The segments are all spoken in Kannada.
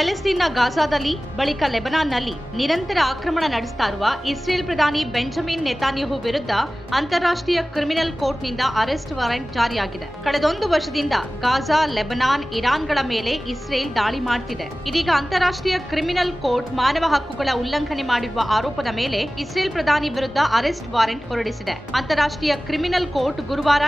ಪ್ಯಾಲೆಸ್ತೀನ್ನ ಗಾಜಾದಲ್ಲಿ, ಬಳಿಕ ಲೆಬನಾನ್ನಲ್ಲಿ ನಿರಂತರ ಆಕ್ರಮಣ ನಡೆಸ್ತಾ ಇರುವ ಇಸ್ರೇಲ್ ಪ್ರಧಾನಿ ಬೆಂಜಮಿನ್ ನೆತಾನ್ಯಹು ವಿರುದ್ಧ ಅಂತಾರಾಷ್ಟ್ರೀಯ ಕ್ರಿಮಿನಲ್ ಕೋರ್ಟ್ನಿಂದ ಅರೆಸ್ಟ್ ವಾರೆಂಟ್ ಜಾರಿಯಾಗಿದೆ. ಕಳೆದೊಂದು ವರ್ಷದಿಂದ ಗಾಜಾ, ಲೆಬನಾನ್, ಇರಾನ್ಗಳ ಮೇಲೆ ಇಸ್ರೇಲ್ ದಾಳಿ ಮಾಡ್ತಿದೆ. ಇದೀಗ ಅಂತಾರಾಷ್ಟ್ರೀಯ ಕ್ರಿಮಿನಲ್ ಕೋರ್ಟ್ ಮಾನವ ಹಕ್ಕುಗಳ ಉಲ್ಲಂಘನೆ ಮಾಡಿರುವ ಆರೋಪದ ಮೇಲೆ ಇಸ್ರೇಲ್ ಪ್ರಧಾನಿ ವಿರುದ್ಧ ಅರೆಸ್ಟ್ ವಾರೆಂಟ್ ಹೊರಡಿಸಿದೆ. ಅಂತಾರಾಷ್ಟ್ರೀಯ ಕ್ರಿಮಿನಲ್ ಕೋರ್ಟ್ ಗುರುವಾರ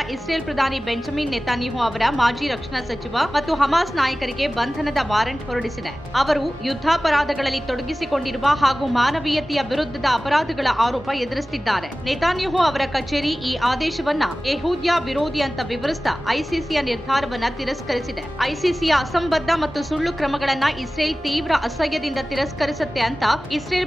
ಇಸ್ರೇಲ್ ಪ್ರಧಾನಿ ಬೆಂಜಮಿನ್ ನೆತಾನ್ಯಹು ಅವರ ಮಾಜಿ ರಕ್ಷಣಾ ಸಚಿವ ಮತ್ತು ಹಮಾಸ್ ನಾಯಕರಿಗೆ ಬಂಧನದ ವಾರೆಂಟ್ ಹೊರಡಿಸಿದೆ. ಅವರು ಯುದ್ಧಾಪರಾಧಗಳಲ್ಲಿ ತೊಡಗಿಸಿಕೊಂಡಿರುವ ಹಾಗೂ ಮಾನವೀಯತೆಯ ವಿರುದ್ಧದ ಅಪರಾಧಗಳ ಆರೋಪ ಎದುರಿಸುತ್ತಿದ್ದಾರೆ ನೆತಾನ್ಯಹು ಅವರ ಕಚೇರಿ ಈ ಆದೇಶವನ್ನ ಯಹೂದ್ಯ ವಿರೋಧಿ ಅಂತ ವಿವರಿಸಿದ ಐಸಿಸಿಯ ನಿರ್ಧಾರವನ್ನ ತಿರಸ್ಕರಿಸಿದೆ. ಐಸಿಸಿಯ ಅಸಂಬದ್ಧ ಮತ್ತು ಸುಳ್ಳು ಕ್ರಮಗಳನ್ನ ಇಸ್ರೇಲ್ ತೀವ್ರ ಅಸಹ್ಯದಿಂದ ತಿರಸ್ಕರಿಸುತ್ತೆ ಅಂತ ಇಸ್ರೇಲ್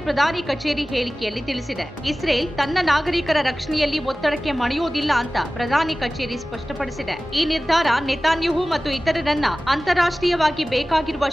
ಪ್ರಧಾನಿ ಕಚೇರಿ ಹೇಳಿಕೆಯಲ್ಲಿ ತಿಳಿಸಿದೆ. ಇಸ್ರೇಲ್ ತನ್ನ ನಾಗರಿಕರ ರಕ್ಷಣೆಯಲ್ಲಿ ಒತ್ತಡಕ್ಕೆ ಮಣಿಯೋದಿಲ್ಲ ಅಂತ ಪ್ರಧಾನಿ ಕಚೇರಿ ಸ್ಪಷ್ಟಪಡಿಸಿದೆ. ಈ ನಿರ್ಧಾರ ನೆತಾನ್ಯಹು ಮತ್ತು ಇತರರನ್ನ ಅಂತಾರಾಷ್ಟ್ರೀಯವಾಗಿ ಬೇಕಾಗಿರುವ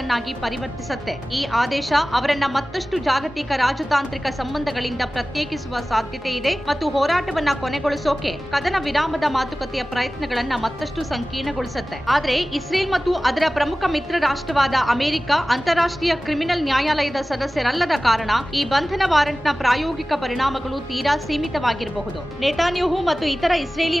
ಶಂಕಿತರನ್ನಾಗಿ ಪರಿವರ್ತಿಸುತ್ತೆ. ಈ ಆದೇಶ ಅವರನ್ನ ಮತ್ತಷ್ಟು ಜಾಗತಿಕ ರಾಜತಾಂತ್ರಿಕ ಸಂಬಂಧಗಳಿಂದ ಪ್ರತ್ಯೇಕಿಸುವ ಸಾಧ್ಯತೆ ಇದೆ ಮತ್ತು ಹೋರಾಟವನ್ನ ಕೊನೆಗೊಳಿಸೋಕೆ ಕದನ ವಿರಾಮದ ಮಾತುಕತೆಯ ಪ್ರಯತ್ನಗಳನ್ನ ಮತ್ತಷ್ಟು ಸಂಕೀರ್ಣಗೊಳಿಸುತ್ತೆ. ಆದರೆ ಇಸ್ರೇಲ್ ಮತ್ತು ಅದರ ಪ್ರಮುಖ ಮಿತ್ರ ರಾಷ್ಟ್ರವಾದ ಅಮೆರಿಕ ಅಂತಾರಾಷ್ಟ್ರೀಯ ಕ್ರಿಮಿನಲ್ ನ್ಯಾಯಾಲಯದ ಸದಸ್ಯರಲ್ಲದ ಕಾರಣ ಈ ಬಂಧನ ವಾರೆಂಟ್ನ ಪ್ರಾಯೋಗಿಕ ಪರಿಣಾಮಗಳು ತೀರಾ ಸೀಮಿತವಾಗಿರಬಹುದು. ನೇತಾನ್ಯೂಹು ಮತ್ತು ಇತರ ಇಸ್ರೇಲಿ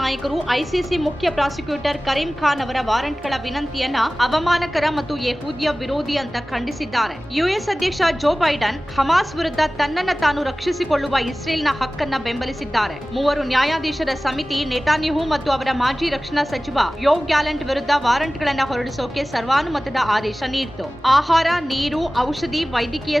ನಾಯಕರು ಐಸಿಸಿ ಮುಖ್ಯ ಪ್ರಾಸಿಕ್ಯೂಟರ್ ಕರೀಂ ಖಾನ್ ಅವರ ವಾರೆಂಟ್ಗಳ ವಿನಂತಿಯನ್ನ ಅವಮಾನಕರ ಮತ್ತು ಯಹೂದಿಯ ವಿರೋಧಿ ಅಂತ ಖಂಡಿಸಿದ್ದಾರೆ. ಯುಎಸ್ ಅಧ್ಯಕ್ಷ ಜೋ ಬೈಡನ್ ಹಮಾಸ್ ವಿರುದ್ಧ ತನ್ನನ್ನ ತಾನು ರಕ್ಷಿಸಿಕೊಳ್ಳುವ ಇಸ್ರೇಲ್ನ ಹಕ್ಕನ್ನ ಬೆಂಬಲಿಸಿದ್ದಾರೆ. ಮೂವರು ನ್ಯಾಯಾಧೀಶರ ಸಮಿತಿ ನೆತಾನ್ಯಹು ಮತ್ತು ಅವರ ಮಾಜಿ ರಕ್ಷಣಾ ಸಚಿವ ಯೋ ಗ್ಯಾಲೆಂಟ್ ವಿರುದ್ಧ ವಾರಂಟ್ಗಳನ್ನ ಹೊರಡಿಸೋಕೆ ಸರ್ವಾನುಮತದ ಆದೇಶ ನೀಡಿತು. ಆಹಾರ, ನೀರು, ಔಷಧಿ, ವೈದ್ಯಕೀಯ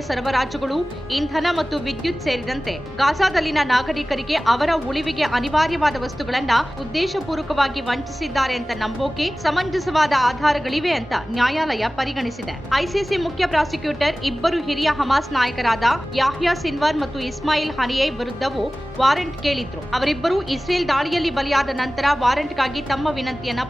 ಸರಬರಾಜುಗಳು, ಇಂಧನ ಮತ್ತು ವಿದ್ಯುತ್ ಸೇರಿದಂತೆ ಗಾಜಾದಲ್ಲಿನ ನಾಗರಿಕರಿಗೆ ಅವರ ಉಳಿವಿಗೆ ಅನಿವಾರ್ಯವಾದ ವಸ್ತುಗಳನ್ನ ಉದ್ದೇಶಪೂರ್ವಕವಾಗಿ ವಂಚಿಸಿದ್ದಾರೆ ಅಂತ ನಂಬೋಕೆ ಸಮಂಜಸವಾದ ಆಧಾರಗಳಿವೆ ಅಂತ ನ್ಯಾಯಾಲಯ ಪರಿಗಣಿಸಿದೆ. ಐಸಿಸಿ ಮುಖ್ಯ ಪ್ರಾಸಿಕ್ಯೂಟರ್ ಇಬ್ಬರು ಹಿರಿಯ ಹಮಾಸ್ ನಾಯಕರಾದ ಯಾಹ್ಯಾ ಸಿನ್ವಾರ್ ಮತ್ತು ಇಸ್ಮಾಯಿಲ್ ಹನಿಯೇ ವಿರುದ್ಧವೂ ವಾರೆಂಟ್ ಕೇಳಿದ್ರು. ಅವರಿಬ್ಬರು ಇಸ್ರೇಲ್ ದಾಳಿಯಲ್ಲಿ ಬಲಿಯಾದ ನಂತರ ವಾರೆಂಟ್ಗಾಗಿ ತಮ್ಮ ವಿನಂತಿಯನ್ನ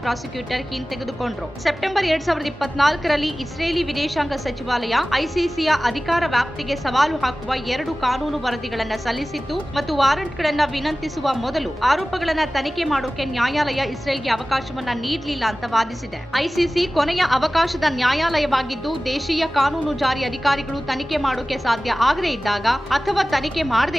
ಪ್ರಾಸಿಕ್ಯೂಟರ್ ಹಿಂತೆಗೆದುಕೊಂಡ್ರು. ಸೆಪ್ಟೆಂಬರ್ ಎರಡ್ ಸಾವಿರದ ಇಪ್ಪತ್ನಾಲ್ಕರಲ್ಲಿ ಇಸ್ರೇಲಿ ವಿದೇಶಾಂಗ ಸಚಿವಾಲಯ ಐಸಿಸಿಯ ಅಧಿಕಾರ ವ್ಯಾಪ್ತಿಗೆ ಸವಾಲು ಹಾಕುವ ಎರಡು ಕಾನೂನು ವರದಿಗಳನ್ನು ಸಲ್ಲಿಸಿತ್ತು ಮತ್ತು ವಾರೆಂಟ್ಗಳನ್ನ ವಿನಂತಿಸುವ ಮೊದಲು ಆರೋಪಗಳನ್ನ ತನಿಖೆ ಮಾಡೋಕೆ ನ್ಯಾಯಾಲಯ ಇಸ್ರೇಲ್ಗೆ ಅವಕಾಶವನ್ನ ನೀಡಲಿಲ್ಲ ಅಂತ ವಾದಿಸಿದೆ. ಐಸಿಸಿ ಕೊನೆಯ ಅವಕಾಶದ ನ್ಯಾಯಾಲಯವಾಗಿದ್ದು ದೇಶೀಯ ಕಾನೂನು ಜಾರಿ ಅಧಿಕಾರಿಗಳು ತನಿಖೆ ಮಾಡೋಕೆ ಸಾಧ್ಯ ಆಗದೇ ಇದ್ದಾಗ ಅಥವಾ ತನಿಖೆ ಮಾಡದೇ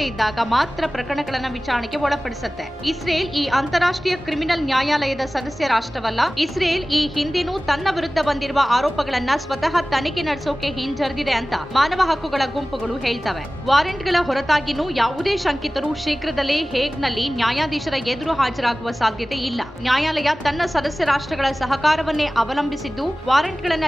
ಇದ್ದಾಗ ಮಾತ್ರ ಪ್ರಕರಣಗಳನ್ನ ವಿಚಾರಣೆಗೆ ಒಳಪಡಿಸುತ್ತೆ. ಇಸ್ರೇಲ್ ಈ ಅಂತಾರಾಷ್ಟ್ರೀಯ ಕ್ರಿಮಿನಲ್ ನ್ಯಾಯಾಲಯದ ಸದಸ್ಯ ರಾಷ್ಟ್ರವಲ್ಲ. ಇಸ್ರೇಲ್ ಈ ಹಿಂದೆನೂ ತನ್ನ ವಿರುದ್ಧ ಬಂದಿರುವ ಆರೋಪಗಳನ್ನ ಸ್ವತಃ ತನಿಖೆ ನಡೆಸೋಕೆ ಹಿಂಜರಿದಿದೆ ಅಂತ ಮಾನವ ಹಕ್ಕುಗಳ ಗುಂಪುಗಳು ಹೇಳ್ತವೆ. ವಾರೆಂಟ್ಗಳ ಹೊರತಾಗಿನೂ ಯಾವುದೇ ಶಂಕಿತರು ಶೀಘ್ರದಲ್ಲೇ ಹೇಗ್ನಲ್ಲಿ ನ್ಯಾಯಾಧೀಶರ ಎದುರು ಹಾಜರಾಗುವ ಸಾಧ್ಯತೆ ಇಲ್ಲ. ನ್ಯಾಯಾಲಯ ತನ್ನ ಸದಸ್ಯ ರಾಷ್ಟ್ರಗಳ ಸಹಕಾರವನ್ನೇ ಅವಲಂಬಿಸಿದ್ದು ವಾರೆಂಟ್ಗಳನ್ನ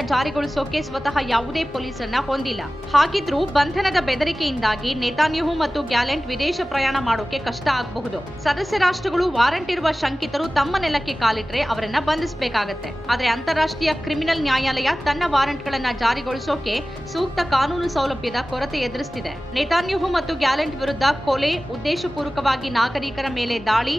ಜಾರಿಗೊಳಿಸೋಕೆ ಸ್ವತಃ ಯಾವುದೇ ಪೊಲೀಸರನ್ನ ಹೊಂದಿಲ್ಲ. ಹಾಗಿದ್ರೂ ಬಂಧನದ ಬೆದರಿಕೆಯಿಂದಾಗಿ ನೇತಾನ್ಯಹು ಮತ್ತು ಗ್ಯಾಲೆಂಟ್ ವಿದೇಶ ಪ್ರಯಾಣ ಮಾಡೋಕೆ ಕಷ್ಟ ಆಗಬಹುದು. ಸದಸ್ಯ ರಾಷ್ಟ್ರಗಳು ವಾರಂಟ್ ಇರುವ ಶಂಕಿತರು ತಮ್ಮ ನೆಲಕ್ಕೆ ಕಾಲಿಟ್ರೆ ಅವರನ್ನ ಬಂಧಿಸಬೇಕಾಗತ್ತೆ. ಆದ್ರೆ ಅಂತಾರಾಷ್ಟ್ರೀಯ ಕ್ರಿಮಿನಲ್ ನ್ಯಾಯಾಲಯ ತನ್ನ ವಾರಂಟ್ಗಳನ್ನ ಜಾರಿಗೊಳಿಸೋಕೆ ಸೂಕ್ತ ಕಾನೂನು ಸೌಲಭ್ಯದ ಕೊರತೆ ಎದುರಿಸುತ್ತಿದೆ ನೇತಾನ್ಯಹು ಮತ್ತು ಗ್ಯಾಲೆಂಟ್ ವಿರುದ್ಧ ಕೊಲೆ ಉದ್ದೇಶಪೂರ್ವಕವಾಗಿ ನಾಗರಿಕರ ಮೇಲೆ ದಾಳಿ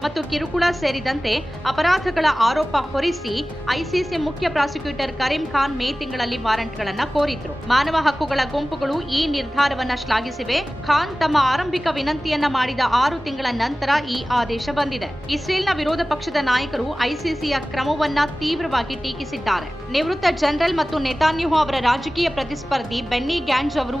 ಮತ್ತು ಕಿರುಕುಳ ಸೇರಿದಂತೆ ಅಪರಾಧಗಳ ಆರೋಪ ಹೊರಿಸಿ ಐಸಿಸಿ ಮುಖ್ಯ ಪ್ರಾಸಿಕ್ಯೂಟರ್ ಕರೀಂ ಖಾನ್ ಮೇ ತಿಂಗಳಲ್ಲಿ ವಾರೆಂಟ್ಗಳನ್ನ ಕೋರಿದ್ರು. ಮಾನವ ಹಕ್ಕುಗಳ ಗುಂಪುಗಳು ಈ ನಿರ್ಧಾರವನ್ನ ಶ್ಲಾಘಿಸಿವೆ. ಖಾನ್ ತಮ್ಮ ಆರಂಭಿಕ ವಿನಂತಿಯನ್ನ ಮಾಡಿದ ಆರು ತಿಂಗಳ ನಂತರ ಈ ಆದೇಶ ಬಂದಿದೆ. ಇಸ್ರೇಲ್ನ ವಿರೋಧ ಪಕ್ಷದ ನಾಯಕರು ಐಸಿಸಿಯ ಕ್ರಮವನ್ನ ತೀವ್ರವಾಗಿ ಟೀಕಿಸಿದ್ದಾರೆ. ನಿವೃತ್ತ ಜನರಲ್ ಮತ್ತು ನೆತಾನ್ಯಹು ಅವರ ರಾಜಕೀಯ ಪ್ರತಿಸ್ಪರ್ಧಿ ಬೆನ್ನಿ ಗ್ಯಾಂಜ್ ಅವರು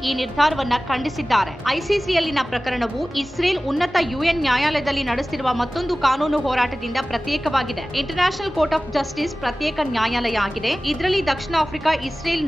ಈ ನಿರ್ಧಾರವನ್ನ ಖಂಡಿಸಿದ್ದಾರೆ. ಐಸಿಸಿಯಲ್ಲಿನ ಪ್ರಕರಣವು ಇಸ್ರೇಲ್ ಉನ್ನತ ಯುಎನ್ ನ್ಯಾಯಾಲಯದಲ್ಲಿ ನಡೆಸಿರುವ ಮತ್ತೊಂದು ಕಾನೂನು ಹೋರಾಟದಿಂದ ಪ್ರತ್ಯೇಕವಾಗಿದೆ. ಇಂಟರ್ನ್ಯಾಷನಲ್ ಕೋರ್ಟ್ ಆಫ್ ಜಸ್ಟಿಸ್ ಪ್ರತ್ಯೇಕ ನ್ಯಾಯಾಲಯ ಆಗಿದೆ. ಇದರಲ್ಲಿ ದಕ್ಷಿಣ ಆಫ್ರಿಕಾ ಇಸ್ರೇಲ್